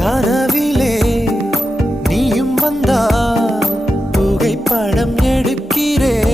கனவிலே நீயும் வந்தா புகைப்படம் எடுக்கிறேன்.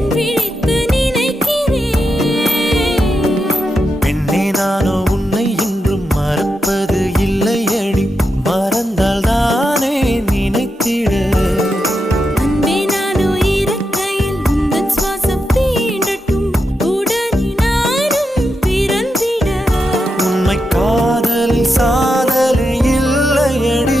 காதல் சாதல் இல்லையடி.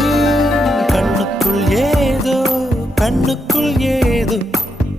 கண்ணுக்குள் ஏதோ கண்ணுக்குள் ஏதோ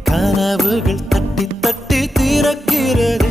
கனவுகள் தட்டி தட்டி திறக்கிறது.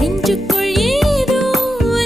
நெஞ்சுக்குள் ஏதோ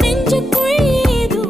நெஞ்சுக்குள் ஏதோ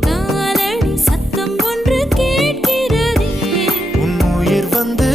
காலடி சத்தம் ஒன்று கேட்கிறது. வந்து